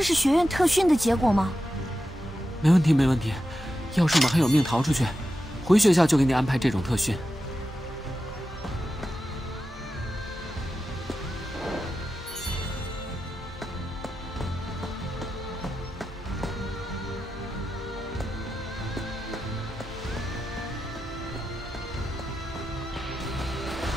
这是学院特训的结果吗？没问题，没问题。要是我们还有命逃出去，回学校就给你安排这种特训。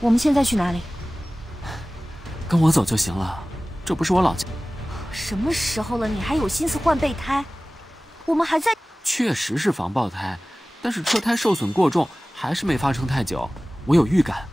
我们现在去哪里？跟我走就行了，这不是我老家。什么时候了，你还有心思换备胎？我们还在……确实是防爆胎，但是车胎受损过重，还是没发生太久。我有预感，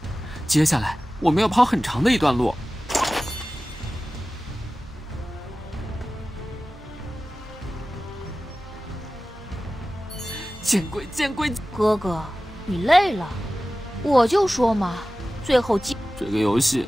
接下来我们要跑很长的一段路。见鬼！见鬼！哥哥，你累了，我就说嘛。最后结这个游戏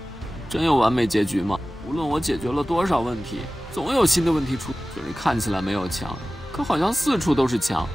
真有完美结局吗？无论我解决了多少问题，总有新的问题出。就是看起来没有墙，可好像四处都是墙，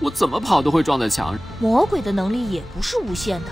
我怎么跑都会撞在墙上。魔鬼的能力也不是无限的。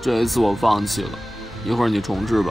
这一次我放弃了，一会儿你重置吧。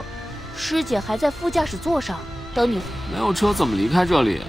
师姐还在副驾驶座上等你。没有车怎么离开这里？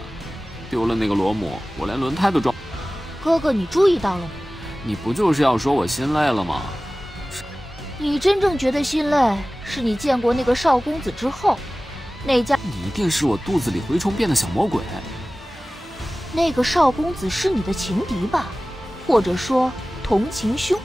丢了那个螺母，我连轮胎都撞。哥哥，你注意到了吗？你不就是要说我心累了吗？你真正觉得心累，是你见过那个少公子之后，那家你一定是我肚子里蛔虫变的小魔鬼。那个少公子是你的情敌吧，或者说同情兄？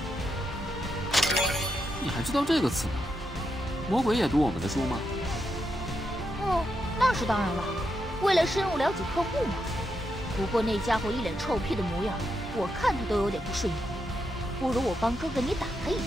你还知道这个词呢？魔鬼也读我们的书吗？嗯，那是当然了，为了深入了解客户嘛。不过那家伙一脸臭屁的模样，我看他都有点不顺眼。不如我帮哥哥你打他一顿。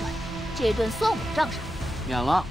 这顿算我账上，免了。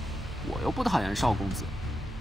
我又不讨厌少公子，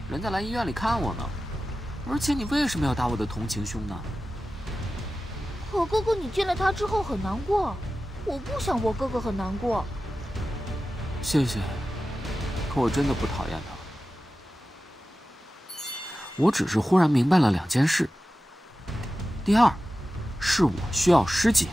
人家来医院里看我呢。而且你为什么要打我的同情兄呢？可哥哥，你见了他之后很难过，我不想我哥哥很难过。谢谢，可我真的不讨厌他。我只是忽然明白了两件事。第二，是我需要师姐，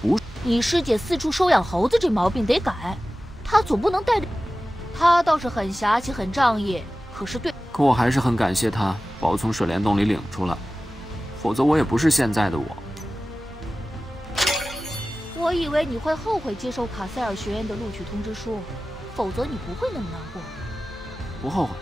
不是你师姐四处收养猴子，这毛病得改。他总不能带着，他倒是很侠气、很仗义，可是对，可我还是很感谢他把我从水帘洞里领出来，否则我也不是现在的我。我以为你会后悔接受卡塞尔学院的录取通知书，否则你不会那么难过。不后悔，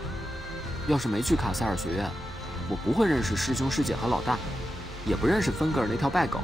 要是没去卡塞尔学院，我不会认识师兄师姐和老大，也不认识芬格尔那条败狗，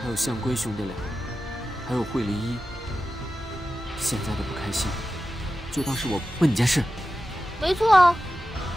还有象龟兄弟俩，还有惠梨一。现在的不开心，就当是我问你件事。没错啊，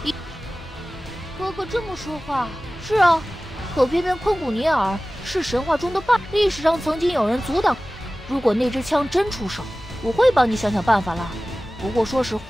一哥哥这么说话是啊，可偏偏昆古尼尔是神话中的霸，历史上曾经有人阻挡。如果那支枪真出手，我会帮你想想办法了。不过说实话，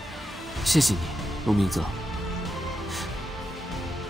谢谢你，陆明泽。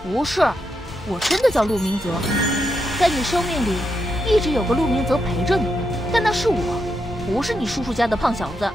不是，我真的叫陆明泽，在你生命里一直有个陆明泽陪着你，但那是我。不是你叔叔家的胖小子。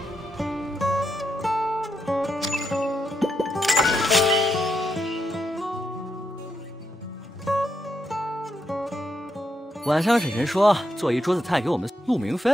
晚上婶婶说做一桌子菜给我们。陆明飞，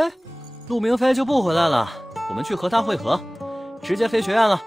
陆明飞就不回来了，我们去和他会合，直接飞学院了。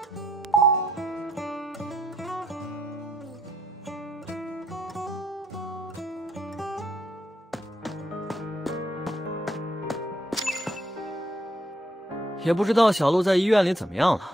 也不知道小鹿在医院里怎么样了，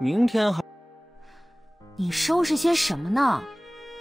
明天还……你收拾些什么呢？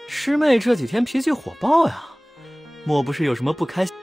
师妹这几天脾气火爆呀，莫不是有什么不开心？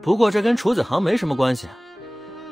不过这跟楚子航没什么关系，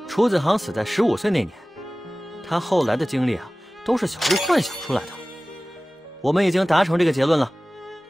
楚子航死在十五岁那年，他后来的经历啊，都是小鹿幻想出来的。我们已经达成这个结论了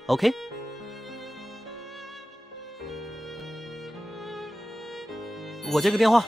，OK。我接个电话。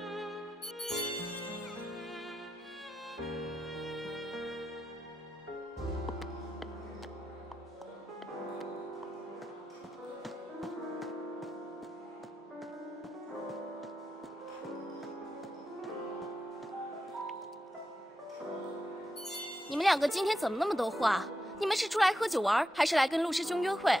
你们两个今天怎么那么多话？你们是出来喝酒玩，还是来跟陆师兄约会？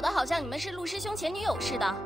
搞得好像你们是陆师兄前女友似的。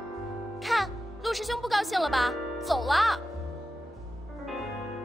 看，陆师兄不高兴了吧？走了。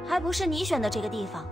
还不是你选的这个地方，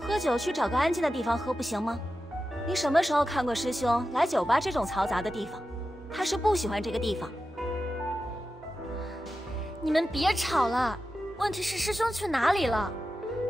喝酒去找个安静的地方喝不行吗？你什么时候看过师兄来酒吧这种嘈杂的地方？他是不喜欢这个地方。你们别吵了。问题是师兄去哪里了？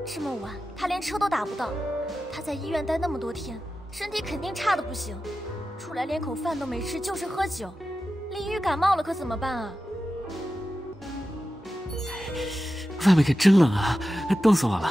这么晚，他连车都打不到。他在医院待那么多天，身体肯定差的不行。出来连口饭都没吃，就是喝酒。李玉感冒了可怎么办啊？外面可真冷啊，冻死我了。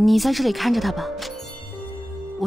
你在这里看着他吧，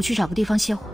我去找个地方歇会儿。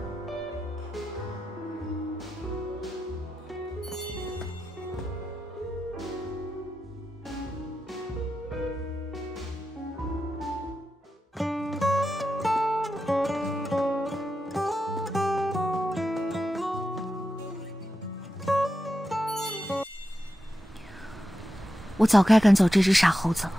我早该赶走这只傻猴子了。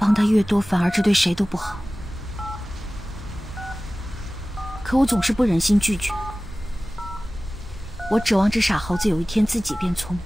帮他越多，反而这对谁都不好。可我总是不忍心拒绝。我指望这傻猴子有一天自己变聪明，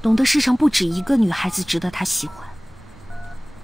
懂得世上不止一个女孩子值得他喜欢。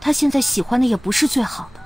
他现在喜欢的也不是最好的。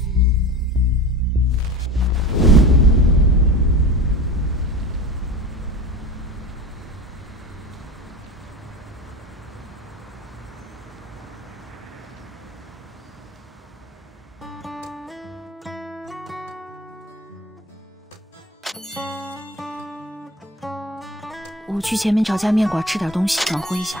我去前面找家面馆吃点东西，暖和一下。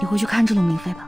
你回去看着陆明飞吧。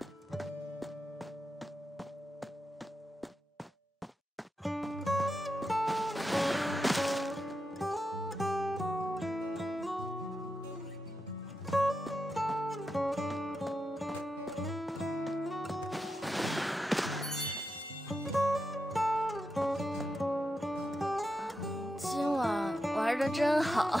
的真好，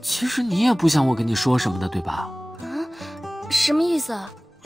其实你也不想我跟你说什么的，对吧？啊，什么意思？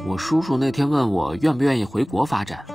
我叔叔那天问我愿不愿意回国发展，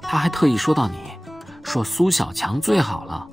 他还特意说到你，说苏小强最好了。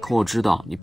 可我知道你，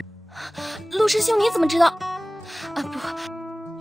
陆师兄，你怎么知道？啊不，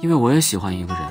因为我也喜欢一个人。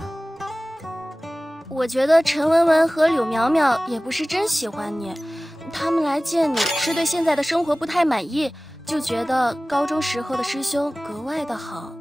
我觉得陈文文和柳苗苗也不是真喜欢你，他们来见你是对现在的生活不太满意。就觉得高中时候的师兄格外的好。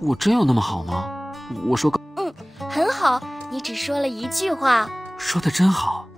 我真有那么好吗？我说高……嗯，很好。你只说了一句话。说的真好。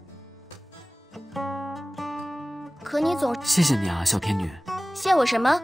可你总……谢谢你啊，小天女。谢我什么？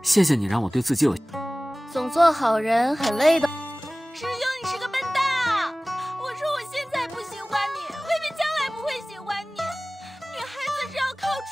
谢谢你让我对自己有……总做好人很累的。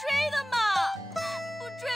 追的嘛，不追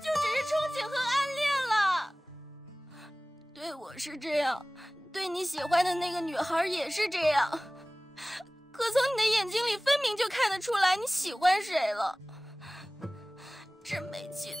就只是憧憬和暗恋了。对我是这样，对你喜欢的那个女孩也是这样。可从你的眼睛里分明就看得出来你喜欢谁了，真没劲。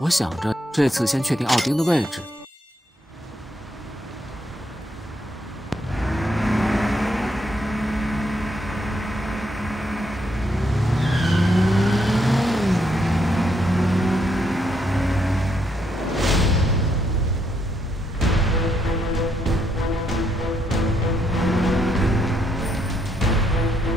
我想着这次先确定奥丁的位置。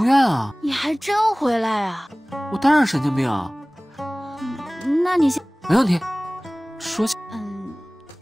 住院啊！你还真回来啊！我当然神经病啊！嗯，那你先没问题。说起，嗯，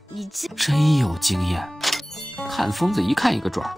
你这真有经验，看疯子一看一个准儿。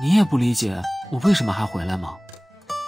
你也不理解我为什么还回来吗？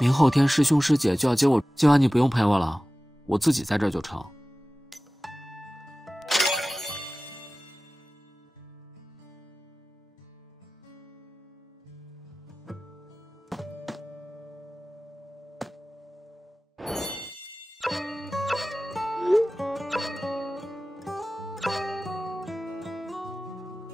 明后天师兄师姐就要接我，今晚你不用陪我了，我自己在这儿就成。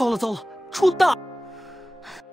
糟了糟了，出大！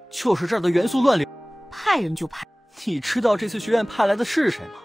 就是这儿的元素乱流，派人就派。你知道这次学院派来的是谁吗？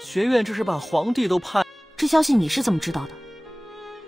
学院这是把皇帝都派。这消息你是怎么知道的？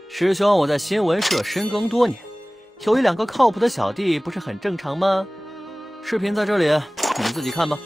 师兄，我在新闻社深耕多年，有一两个靠谱的小弟不是很正常吗？视频在这里，你们自己看吧。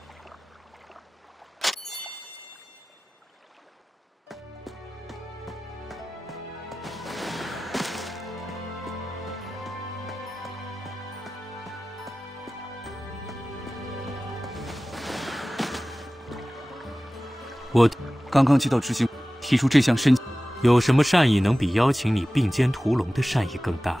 刚刚接到执行提出这项申请，有什么善意能比邀请你并肩屠龙的善意更大呢？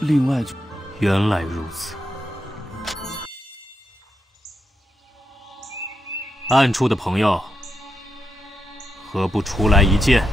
另外，原来如此。暗处的朋友，何不出来一见？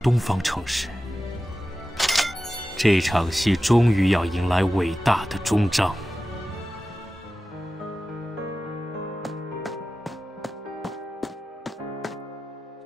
东方城市，这场戏终于要迎来伟大的终章。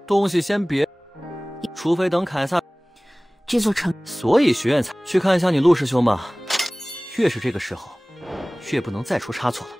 东西先别，除非等凯撒。这座城，所以学院才去看一下你陆师兄吧。越是这个时候，越不能再出差错了。